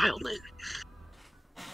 dialed in.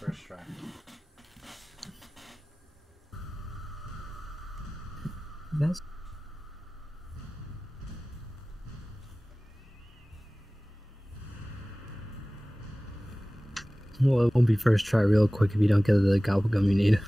First try. That's Well, it won't be first try real quick if you don't get the gobble gum you need.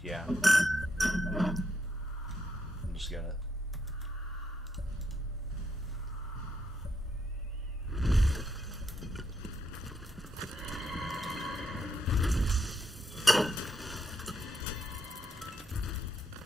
Yeah. I'm just gonna.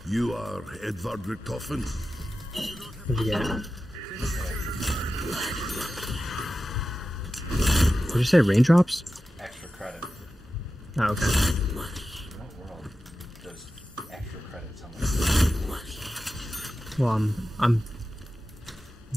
You are Edvard Richtofen? What'd you? Did you say raindrops? Extra credit. Oh, okay. What world does extra credits on my Well, I'm I'm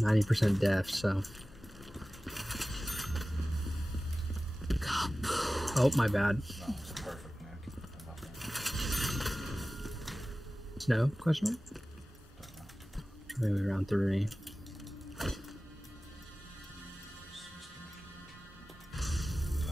ninety percent deaf, so. Oh, my bad. No, it's perfect, Nick. I love that. Snow? Question mark? Maybe around three.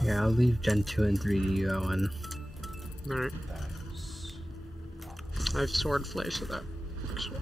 Yeah, I'll leave Gen two and three to you, Owen. Alright, I have sword flay, so that works well.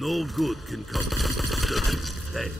No good can come from disturbing today.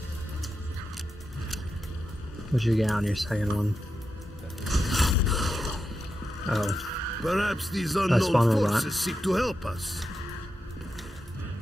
What'd you get on your second one? Oh, Perhaps these unknown forces seek to help us.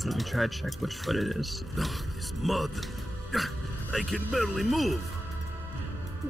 let me try to check which foot it is. Oh, this mud. I can barely move.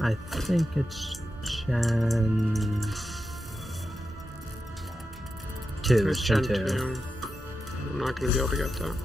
I think it's Gen two. It's Gen Gen two. 2. I'm not gonna be able to get that.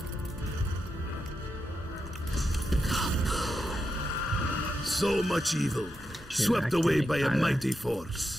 So much evil, Shoot, swept away can't by a either. mighty force.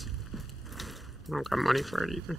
I don't got money for it either.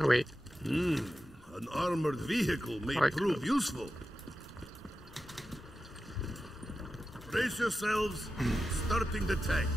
Oh wait, Hmm, an armored vehicle may I prove could- useful. Brace yourselves, starting the tank.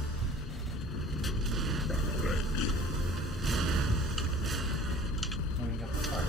No, you got the part.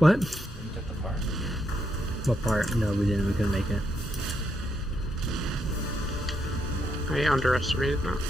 What? You get the part. What part? No, we didn't. We couldn't make it. I underestimated that.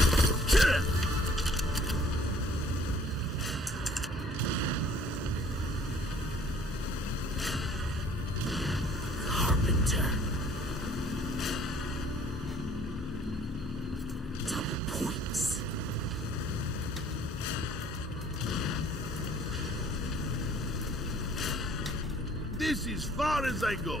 This is far as I go.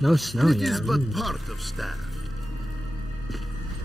No snow it yet. is but Ooh, part of staff.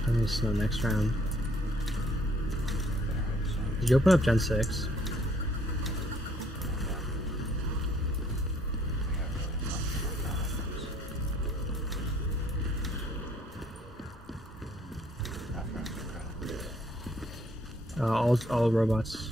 Probably snow next round. Did you open up Gen six? Uh, all all robots.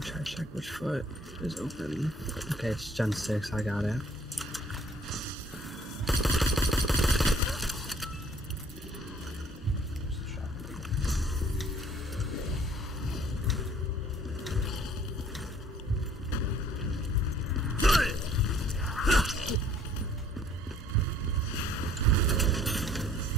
Try to check which foot is open. Okay, it's Gen six. I got it.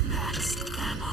Max ammo.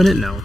Open it? No.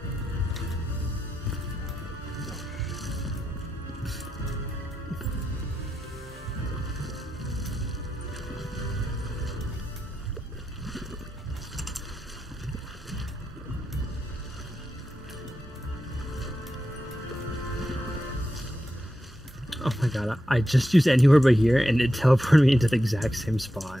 My god, I just used anywhere but here and it teleported me into the exact same spot.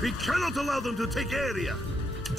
We cannot allow them to take area.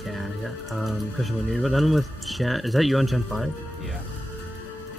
Yeah, yeah. um, Christian, when you're done with Gen, is that you on Gen 5? Yeah.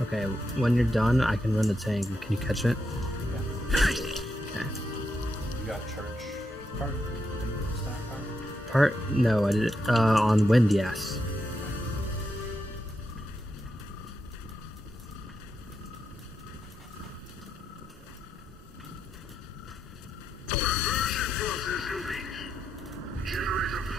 Okay, when you're done, I can run the tank. Can you catch it? Yeah. Okay. You got church part? Part? Part, no, I did it, uh, on wind, yes.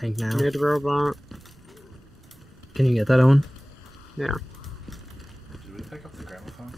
Tank now. Mid robot. Can you get that, Owen? Yeah. Did we pick up the gramophone?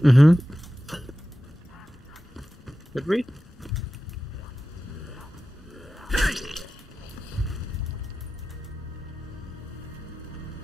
Mm-hmm. Did we?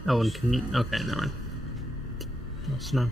Owen, can you? Okay, never mind. No snow.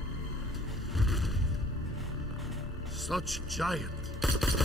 Such giant.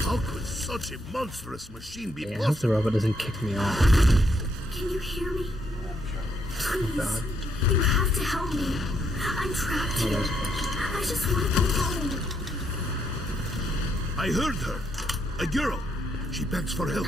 How could such a monstrous machine be Yeah, I hope the robot doesn't kick me off. Can you hear me? Please. God. You have to help me. I'm trapped Oh, that here. was close. I just want to go home. I heard her. A girl. She begs for help.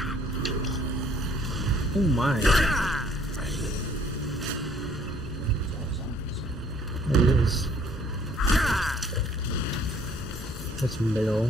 Oh my. It's all zombies. It is. That's middle.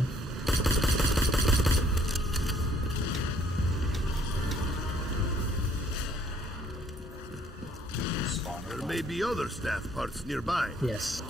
Spawn There may be other staff parts nearby. Yes.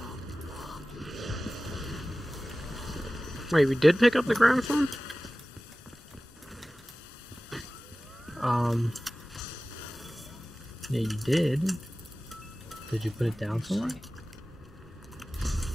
Wait, we did pick up the gramophone? Um. Yeah, you did. Did you put it down somewhere?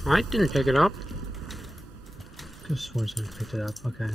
I didn't pick it up. Could have sworn someone picked it up. Okay.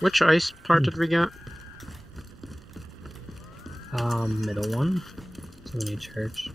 Which ice part did we get? Um, middle one. So we need church.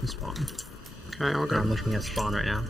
And spawn. Okay, I'll go. I'm looking at spawn right now.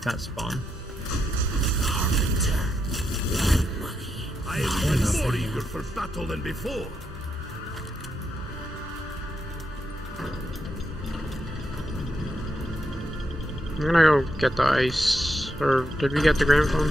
Got spawn. I am even more eager for battle than before. I'm gonna go get the ice. Or did we get the gramophone?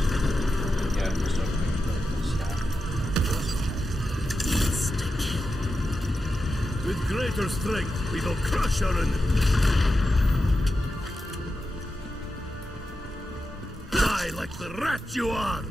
Yeah, just opening the staff. With greater strength, we will crush our enemy. Die like the rat you are!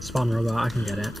Spawn robot, I can get it.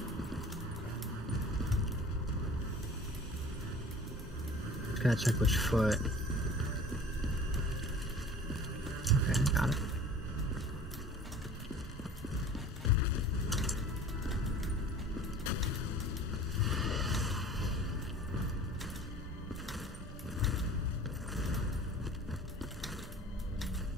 Gotta check which foot.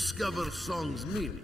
Discover Song's meaning.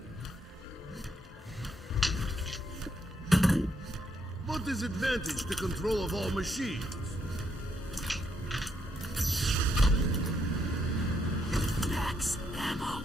What is advantage to control of all machines? Max ammo.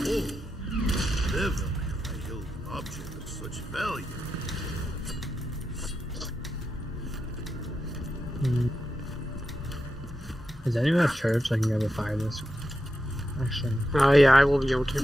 Oh, never have I held an object of such value. Is anyone at church? I can grab a fire disc. Actually, Uh, yeah, I will be able to.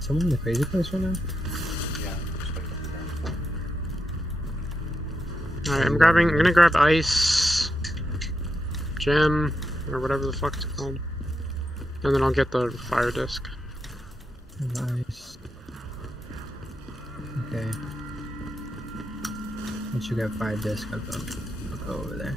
someone in the crazy place right now? Yeah, just picked up the gramophone. Alright, I'm grabbing. I'm gonna grab ice, gem, or whatever the fuck it's called, and then I'll get the fire disc. Nice. Okay. Once you grab fire disc, I'll go, I'll go over there.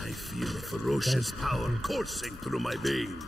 I feel a ferocious power coursing through my veins.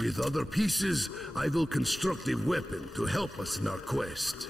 With other pieces, I will construct a weapon to help us in our quest.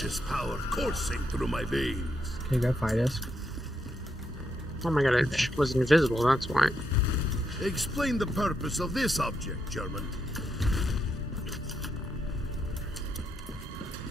Ferocious power coursing through my veins. Can you grab fire disc? Oh my god, it was invisible, that's why. Explain the purpose of this object, German.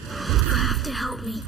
You have to help me.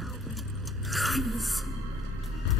Please.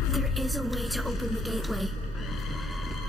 There is a way to open the gateway.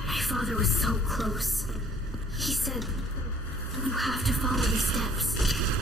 My father was so close. He said, you have to follow the steps.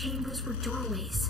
Chambers were doorways,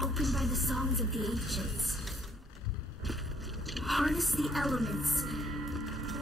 opened by the songs of the ancients. Harness the elements.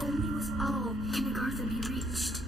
Only with all can Agartha be reached.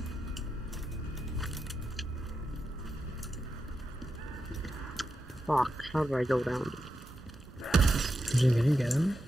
Fuck, how do I go down? Did you, did you get him?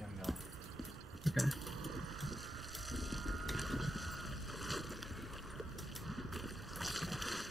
Yeah, no. Okay.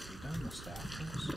You down in the staff place?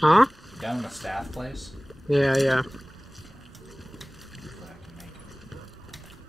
Huh? You down in the staff place? Yeah, yeah. Hopefully I can make it.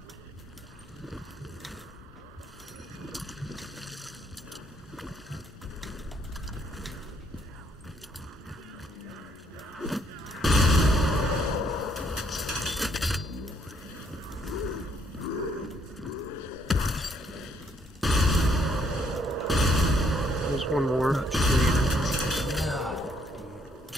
There's one more.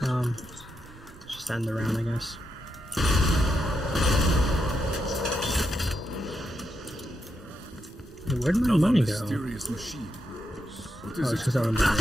Um, just end the round, I guess. Hey, where'd my Another money go? mysterious machine. What Oh, is it's because I don't buy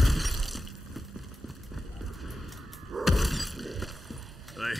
it.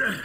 I,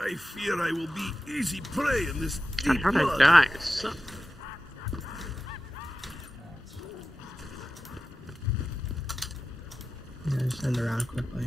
I fear I will be easy prey in this God, deep how'd I blood. die? It suck- Yeah, just end the round quickly.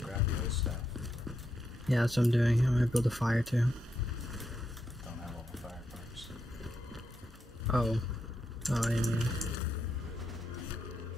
Go grab the other stuff. Yeah, that's what I'm doing. I'm gonna build a fire too. Don't have all the fire parts. Oh. Oh, I mean.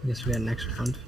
I guess we got next round.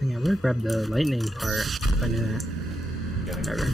Dang, I would've grabbed the lightning part if I knew that. Getting Whatever.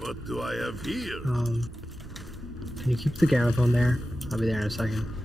What do I have here? Um, can you keep the gramophone there? I'll be there in a second.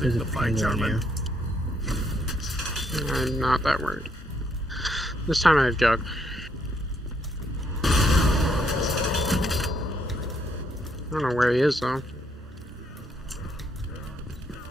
There's a signify, finger German? I'm not that worried. This time I have Jug. I don't know where he is though.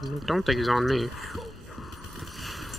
I don't think he's on me.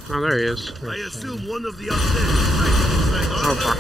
Oh, there he is. I assume one of the undead is Oh, fuck.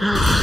Ow.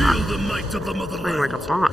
Feel the might of the Playing motherland. like a bot.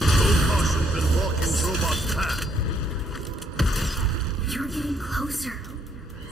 No caution can walk in Robot's path. You're getting closer.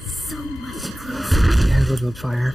So much closer. Yeah, go build fire.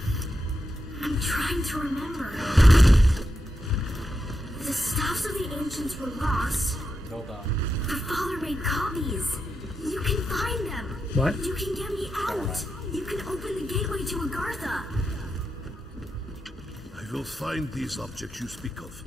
find these objects you speak of,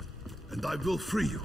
and I will free you.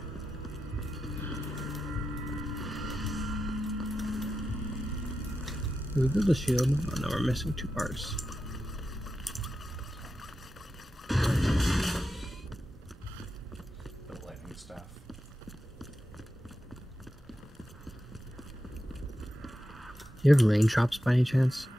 We build the shield. Oh no, we're missing two parts. The lightning staff. Do you have raindrops by any chance?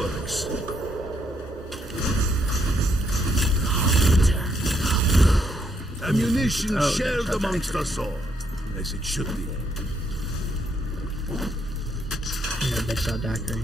Works. Ammunition Oh, shared amongst us all, as it should be. Yeah, they saw daiquiri.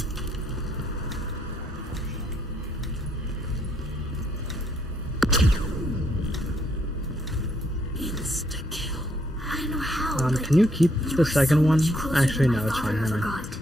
I don't know how. Um, can you keep the second one? Actually, no, it's fine. Never mind.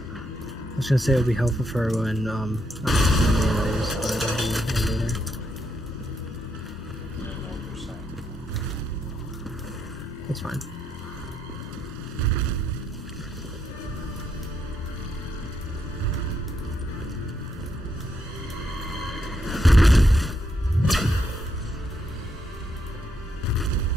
Was gonna say it would be helpful for when um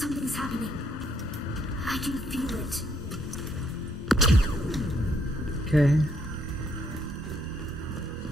Something's happening. I can feel it. Okay.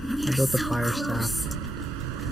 We I built the so fire close.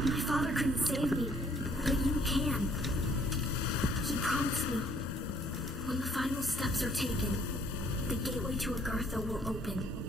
My father couldn't save me, but you can. He promised me. When the final steps are taken, the gateway to Agartha will open.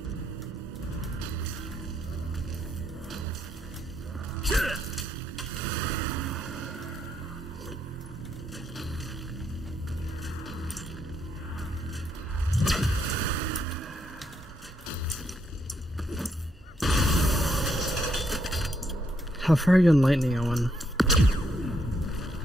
Far are you on lightning, Owen?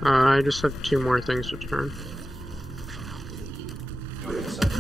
Uh, I just have two more things to turn.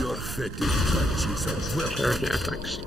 Your fetid touches are welcome. Sure, yeah, thanks.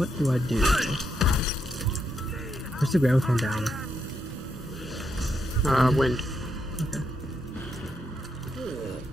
What do I do? Where's the gramophone down? Uh, wind.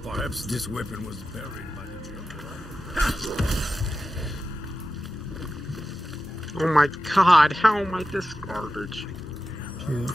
Perhaps this weapon was buried by the jungle. Oh my god, how am I this garbage? Two.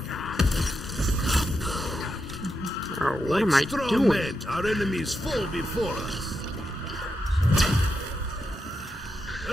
Oh, what like am I doing? men, our enemies fall before us.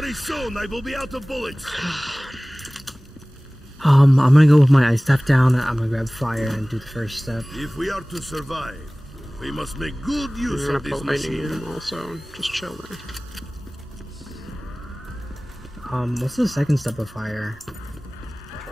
Very soon I will be out of bullets. Um, I'm gonna go with my ice staff down. I'm gonna grab fire and do the first step. If we are to survive, we must make good use of this put machine. also. Just chill there. Um, what's the second step of fire?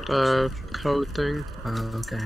The code thing. Oh, okay.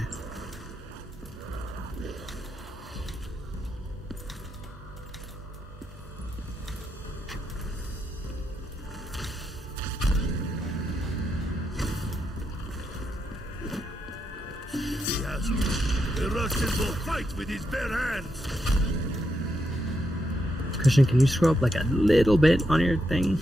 Christian, can you scroll up like a little bit on your thing?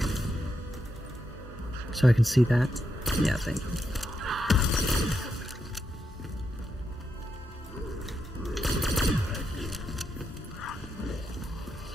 So I can see that? Yeah, thank you.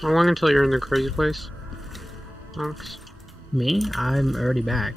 How long until you're in the crazy place? Alex? Me? I'm already back.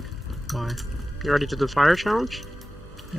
Why? You already did the fire challenge?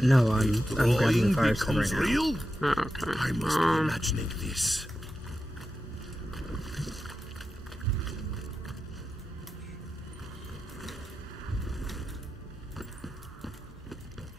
No, I'm I'm grabbing Drawing the fire stuff right now. real? Oh, okay. I must be Um, imagining this.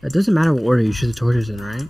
It doesn't matter what order you shoot the torches in, right?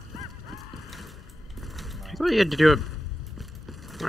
I thought you had to do it.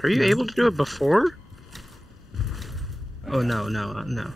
Are you able to do it before? Oh no, no, uh, no.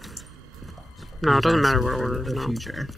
No, it doesn't matter what order. The No. future.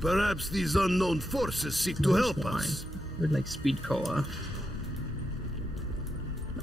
Perhaps these unknown forces seek to help us. We'd like speed cola.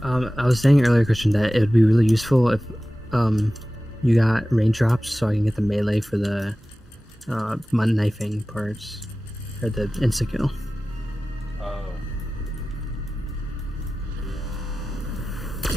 Um, I was saying earlier, Christian, that it would be really useful if um, you got raindrops so I can get the melee for the uh, mud knifing parts or the insta kill. Oh.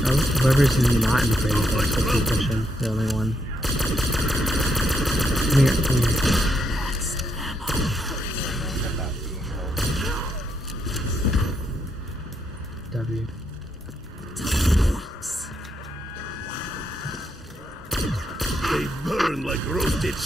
Oh, whoever's not in the place, that's you, Christian, the only one. Come here, come here. W.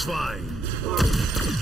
roasted.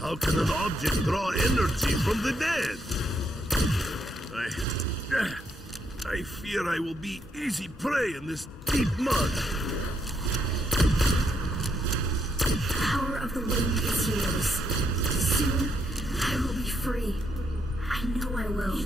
How can an object draw energy from the dead? I, I fear I will be easy prey in this deep mud. The power of the wind is yours. Soon, I will be free. I know I will.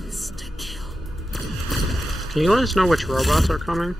Can you let us know which robots are coming?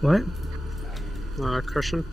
What? Uh, Christian?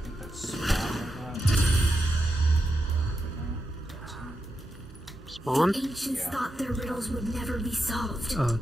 Spawn? The ancients thought their riddles would never be solved. Oh,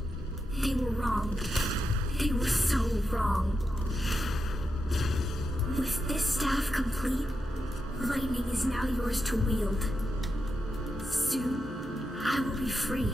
They were wrong. They were so wrong. With this staff complete, lightning is now yours to wield. Soon, I will be free.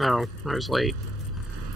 No, I was late.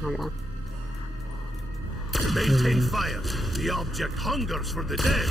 Oh well. Maintain fire. The object hungers for the dead.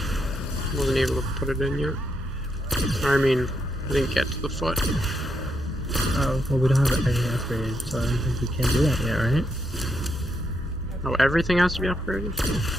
Wasn't able to put it in yet. I mean, I didn't get to the foot. oh, well, we don't have it any upgraded, so I don't think we can do that yet, right? Oh, everything has to be upgraded?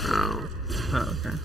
Oh. Oh, okay.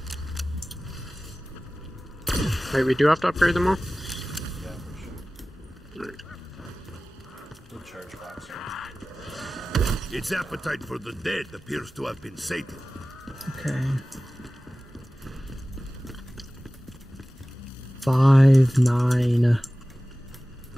Wait, we do have to upgrade them all? Yeah, for sure. We'll charge back soon. Its appetite for the dead appears to have been sated. Okay. Five, nine,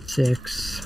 six,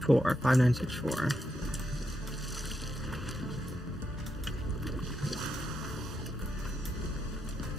four. Five, nine, six, four.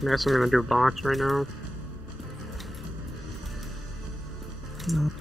I guess I'm gonna do a box right now. No.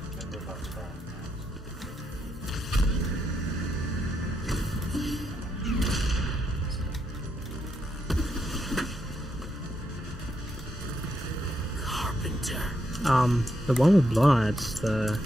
The one with blood it's the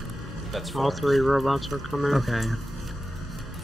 That's All three robots are coming. okay.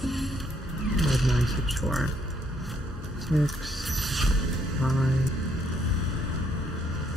Five, nine, six, four, six, five,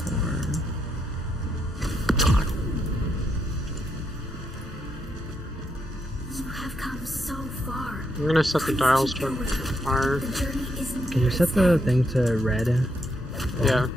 four. You have come so far. I'm gonna set the dials keep to going. fire. The journey isn't Can you set the thing to red? Yeah.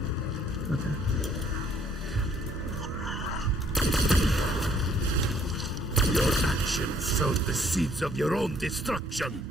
of your own destruction.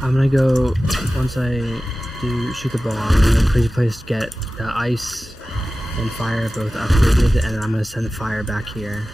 I'm gonna go, once I do shoot the ball, I'm gonna crazy place to get the ice and fire both upgraded, and I'm gonna send the fire back here.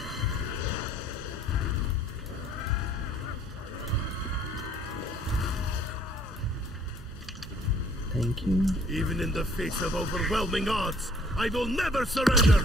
Thank you. Even in the face of overwhelming odds, I will never surrender!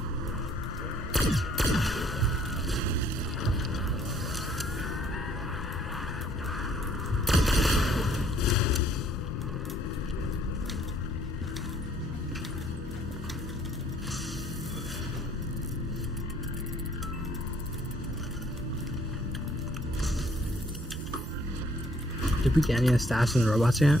Did we get any of the stats in the robots yet?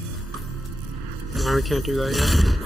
No, we can't do that yet.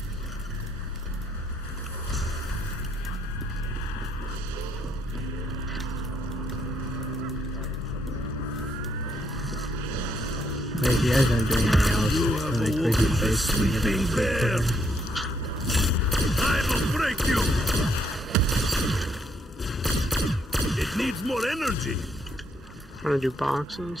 Do boxes.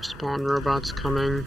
Spawn robots coming.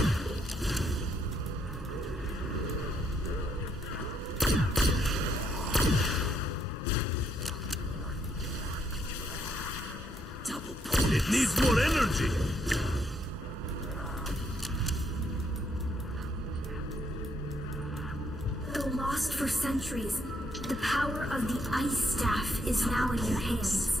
Lost for centuries, the power of the Ice Staff is now in your hands.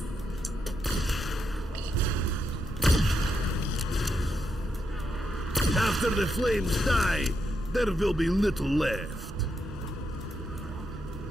After the flames die, there will be little left.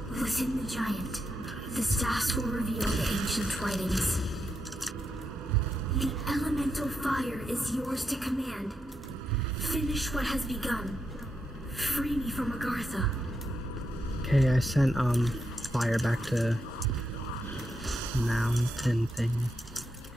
Within the giant, the staffs will reveal the ancient writings. The elemental fire is yours to command. Finish what has begun. Free me from Agartha. Okay, I sent um fire back to mountain thing.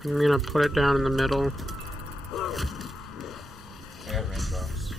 I'm gonna put it down in the middle. I got raindrops.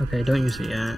Okay, don't use it yet.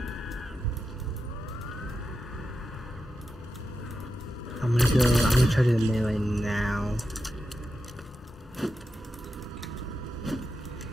I'm gonna go. I'm gonna try to do the melee now.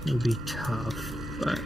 It'll be tough, but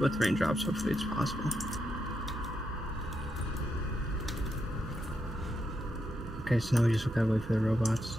with raindrops, hopefully it's possible. Okay, so now we just gotta wait for the robots.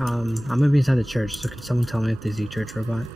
Um, I'm gonna be inside the church, so can someone tell me if there's a church robot?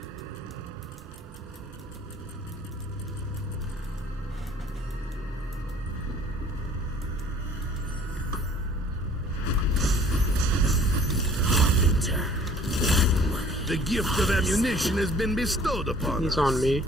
The gift of ammunition has been bestowed upon He's us. on me.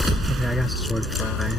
Okay, I got sword flay.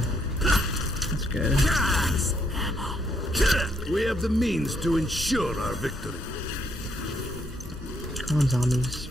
That's good. We have the means to ensure our victory. Come on, zombies.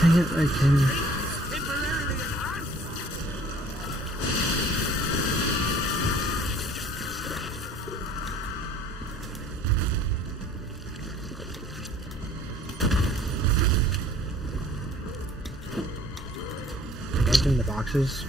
Dang it, I can. You guys doing the boxes?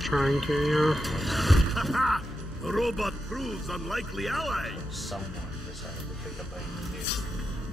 Trying to, yeah. The robot proves unlikely ally. Someone decided to pick up a new.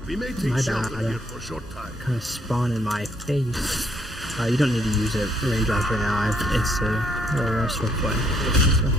We may My take shelter bad. here for a short time. kind of spawn in my face. Uh, you don't need to use it raindrops right now. I've, it's a or a swift way. So,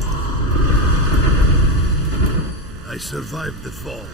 I survived the fall.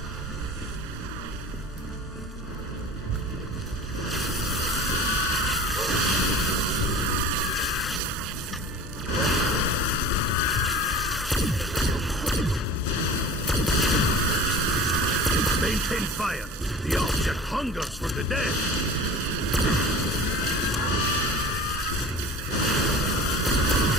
Maintain fire. The object hungers for the dead.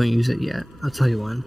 Don't use it yet. I'll tell you when.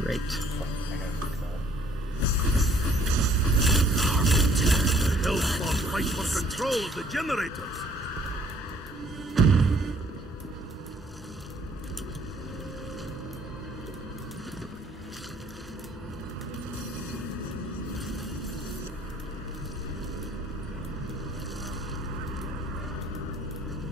Great. Hellspawn fight for control of the generators.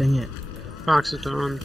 Dang it. Box is done.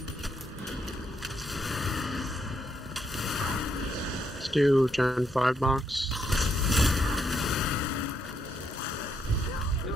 Let's do Gen 5 box.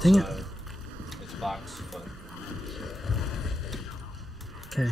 Dang it. Uh, it's box, but Okay.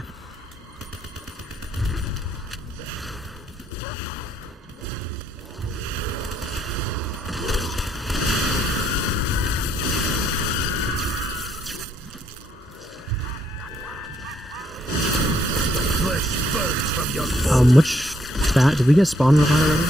Flesh burns from your bones. Um, which stat? Did we get spawn robot already?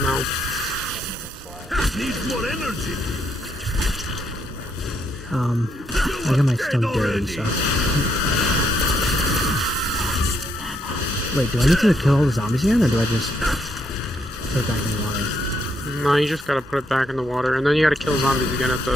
No. Needs more energy. Um, I got my stone gear and stuff. Wait, do I need to kill all the zombies again, or do I just put it back in the water? No, you just gotta put it back in the water, and then you gotta kill zombies again at the.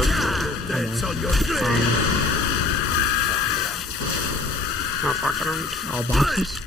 Your grave. Oh fuck, I don't. All boxes?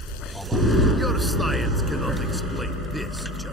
Your science cannot explain this, John.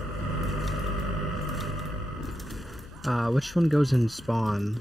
Uh, which one goes in spawn?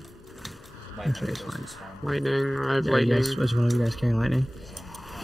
lightning Okay, goes in spawn. Lightning, I have Yeah, lightning. yes, was one of you guys carrying lightning?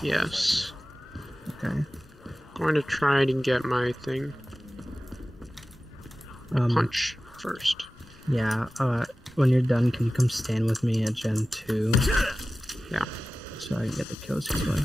Yes. Okay. Going to try and get my thing. Um, Punch first. Yeah, uh, when you're done, can you come stand with me at Gen 2? Yeah. So I can get the kills quickly.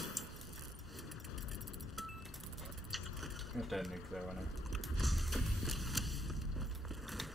You have to nuke that one.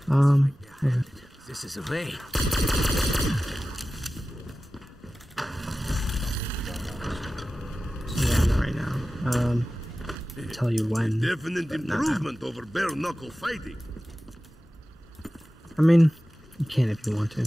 Um, okay. This is a way. yeah, not right now. Um, I'll tell you when. Definite not now. improvement over bare knuckle fighting. I mean, you can if you want to.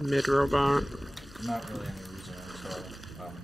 Mid robot. Not really any reason until um.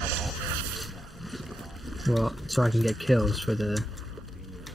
I'll Well, so I can get kills for the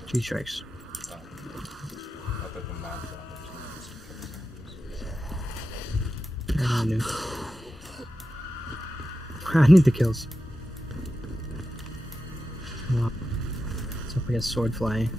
G strikes. I. I need the kills. On. So if we get sword flay.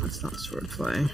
That's not sword flay.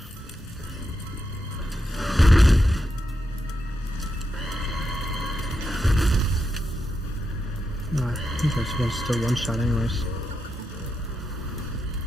That's against still one shot anyways.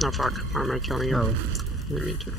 Oh fuck, why am I killing you? Oh, I didn't mean to.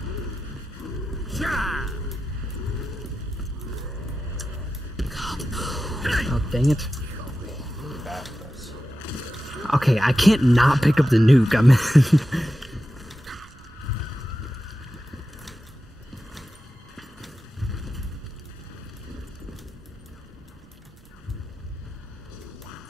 oh dang it. really bad for us. Okay, I can't not pick up the nuke. I'm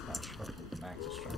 Not sure if Max is strong.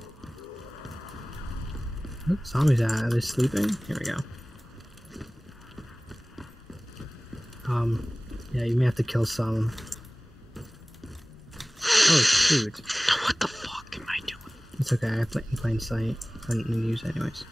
Zombies at? Are they sleeping? Here we go. Um, yeah, you may have to kill some. Oh shoot! What the fuck am I doing? It's okay. I have it in plain sight. I didn't need to use it anyways.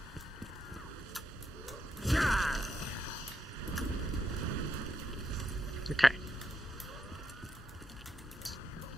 Okay.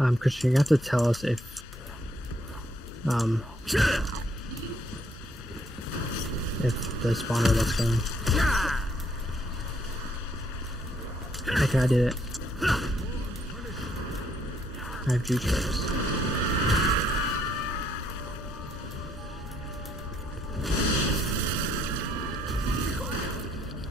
Um, Christian, you have to tell us if um if the spawner that's going. Okay, I did it. I have traps.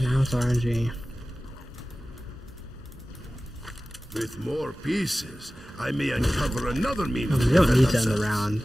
Now it's RNG. With more pieces, I may uncover another means Oh, we don't need to end the round.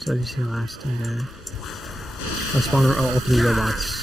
So you see last time there. I'll spawn all oh, all three robots.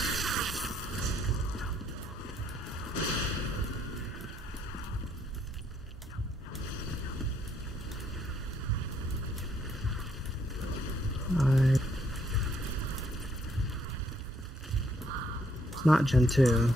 It's not Gen 2.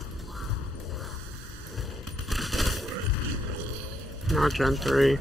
Not Gen 3.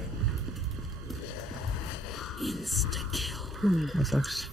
That sucks.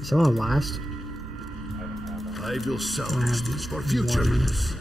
Is someone last? I will Save yourselves for future use.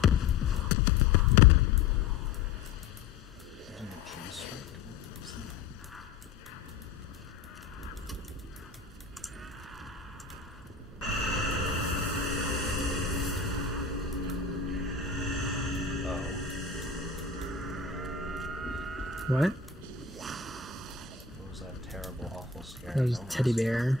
Teddy bear.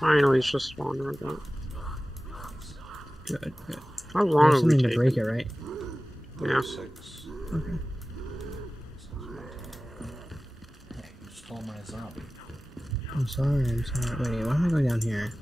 Finally, it's just spawned that. Good, good. How long There's something to break it, right? Yeah. Six. Okay. Hey, you stole my zombie. I'm sorry, I'm sorry. Wait, why am I going down here?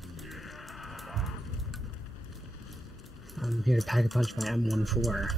I'm here to pack a punch my M14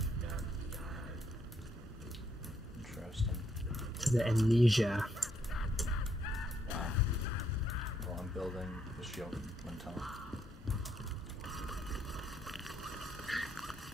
Interesting. to the amnesia. Well, I'm building the shield mental.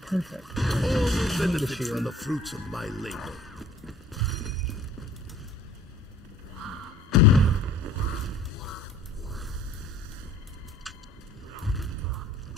Perfect. All will benefit shield. From the fruits of my labor.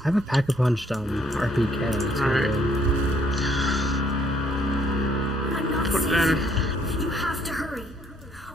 I have a pack a punched um RPK. It's Alright. I'm not Put it safe. You have to hurry.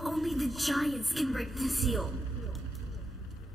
Only the giants can break the seal.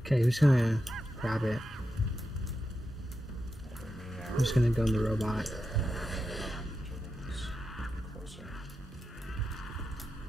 Okay, who's gonna grab it? I'm just gonna go in the robot.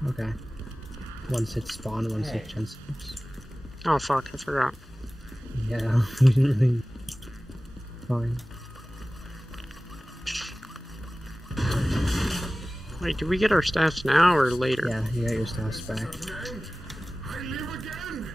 Okay. Once it's spawned, once Hey. Jensen's. Oh fuck, I forgot. Yeah, we didn't really. Fine. Wait, did we get our stats now or later? Yeah, you got your stats back. I live again.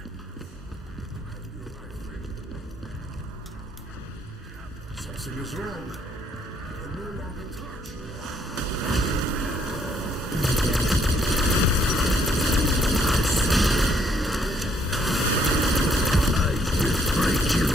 Something is wrong. I can no longer touch. I will break you.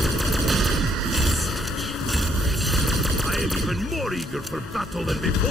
I am even more eager for battle than before.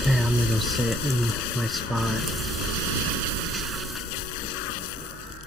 Okay, I'm gonna go sit my spot.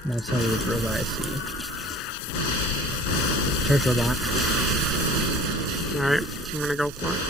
That's how the robot I see. Church robot. Alright, I'm gonna go for it.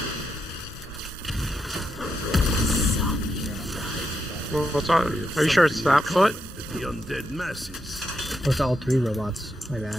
Well, what's up? Are you sure it's that foot? The undead masses. Oh, it's all three robots. My bad.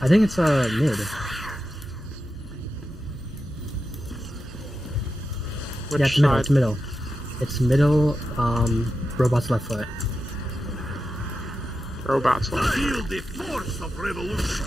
I think it's uh mid. Which yeah, it's middle. It's middle. It's middle. Um, robot's left foot. Robots left. Feel the force of revolution.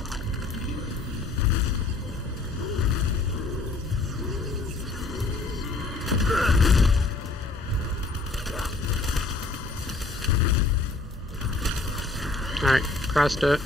Alright, pressed it.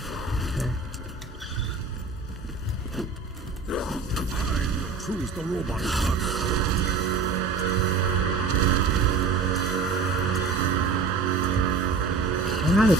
Choose the robot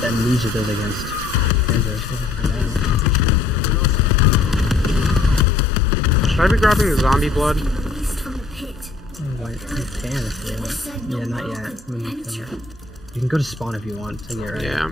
what the amnesia does against. Rangers. We'll find out. Should I be grabbing the zombie blood? Released from the pit. Oh, you can if you want. Yeah, not yet. you, you can go to spawn if you want to get ready. Yeah.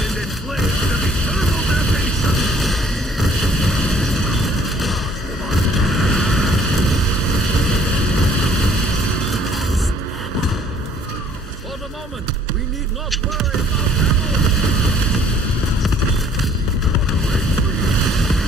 In this place of eternal damnation. For the moment, we need not worry about ammo.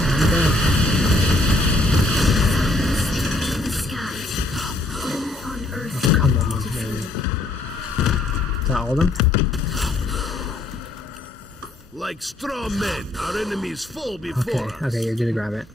I'm dead. all of them? Like straw men, our enemies fall before Okay, us. okay, you're good to grab it.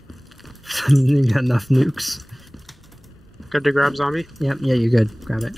you got enough nukes. Good to grab zombie. Yep, yeah, you're good. Grab it.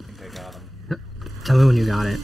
I think I got him. Tell me when you got it.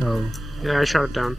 Oh, Yeah, I shot it down.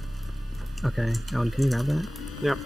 okay. Alan, can you grab that? Yep.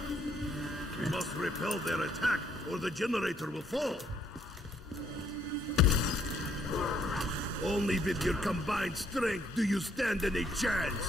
We must repel their attack, or the generator will fall. Only with your combined strength do you stand any chance.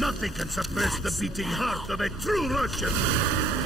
Nothing can suppress the beating heart of a true Russian.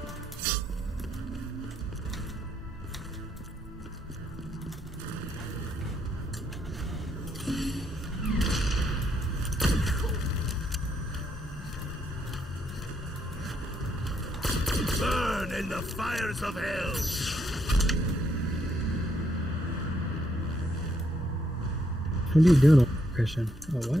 Are you doing, Christian? Oh, what?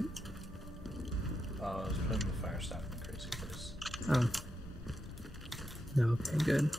Uh, I was putting the fire staff in the crazy place. Oh. No, okay, good.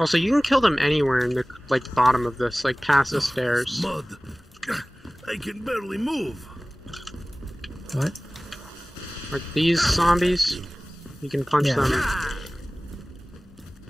Also, you can kill them anywhere in the like bottom of this, like past the stairs. Mud. I can barely move. What? Like these zombies, you can punch Yeah. them.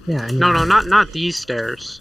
Yeah, I No, no, not not these stairs.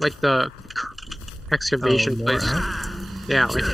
Like the excavation Oh, place. up? Yeah, like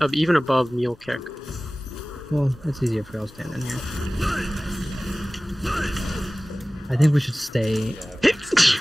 of even above Mule Kick. Well, it's easier for we all stand in here. I think we should stay.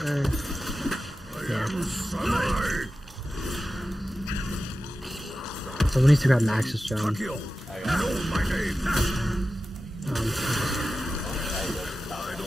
Uh, yeah. Someone needs to grab Maxis drone. Kill. I got him. Know my name. Um,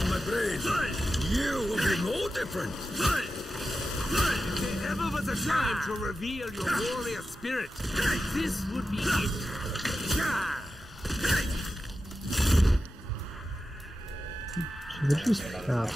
my brain. You will be no different. If ever was a time to reveal your warrior spirit, this would be it. should we just, max up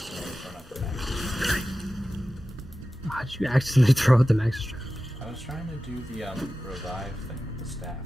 how'd you accidentally throw out the Maxis drone? I was trying to do the um, revive thing with the staff.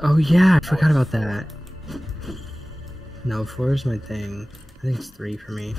Oh yeah, I forgot about that. No, four is my thing. I think it's three for me.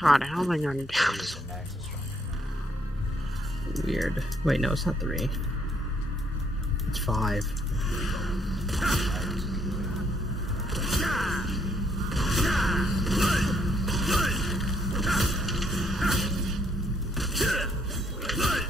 God, how am I gonna do this? the max is strong. Weird. Wait, no, it's not three. It's five.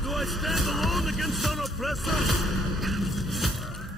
Do I stand alone against our oppressors?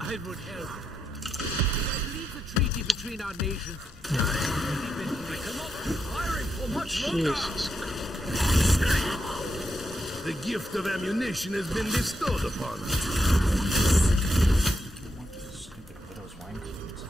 I would help. Jesus. The gift of ammunition has been bestowed upon us. What these stupid widow's wine cleans?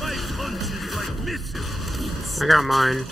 My punches like missiles. I got mine.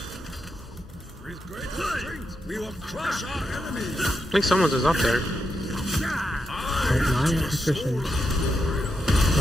With great strength, we will crush our enemies. I think someone's is up there. Wait, mine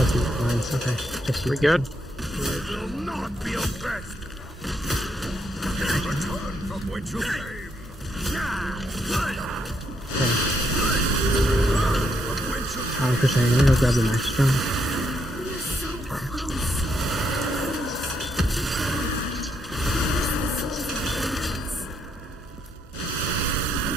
Oh. Okay, just. We good? not be. Return from whence you came. Okay. Um, you gonna go grab the drone?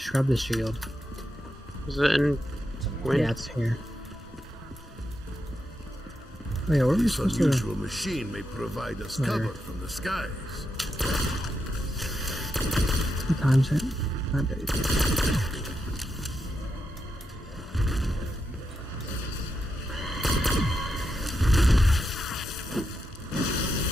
And you should the shield. Is it in It's a Yeah, it's here. Oh yeah, where are we This supposed to? unusual machine may provide us Where? cover from the skies. What time's it? Not very good.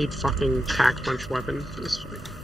Need fucking pack punch weapon for this fight.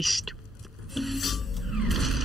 Stu-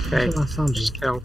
Okay, What's the last zombie? just kill.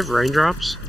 You have raindrops? Have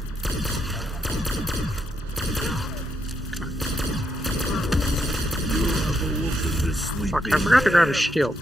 awoken the sleeping Fuck, I forgot to grab a shield.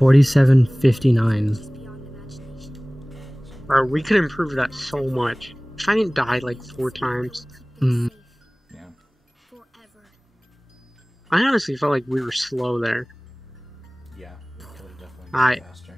4759. Beyond. Bro, we could improve that so much. If I didn't die like four times. Mm, Yeah. I honestly felt like we were slow there. Yeah. We definitely I- faster.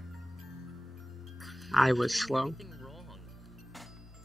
I was slow.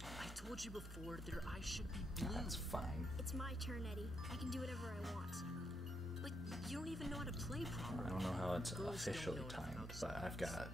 I told you before their eyes should be blue. That's fine. It's my turn, Eddie. I can do whatever I want. But you don't even know how to play I don't know how it's Girls officially timed, but I've got.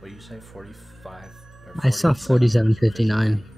What do you say? 45? Or I saw 4759. We'd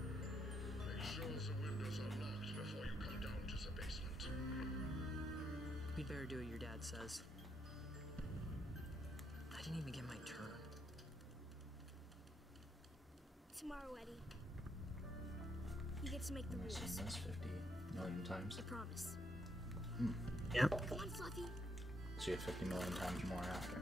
So you 50 million times more after.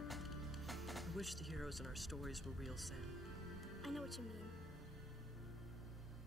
I wish the heroes in our stories were real, Sam. I know what you mean.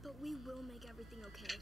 But we will make everything okay.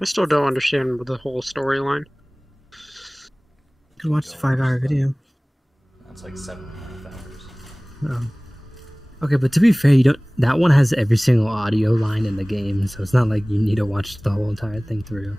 I still don't understand the whole storyline. You could watch the five hour video. That's like seven and a half hours. Oh. Okay, but to be fair, you don't. That one has every single audio line in the game, so it's not like you need to watch the whole entire thing through.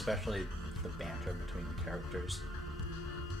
Especially the banter between the characters.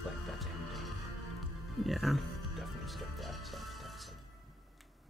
Like, that's ending. Yeah. Definitely skip that stuff. That's like,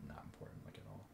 not important, like, at all.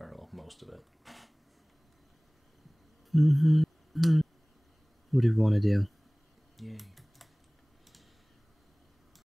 Or well, most of it. hmm What do we want to do?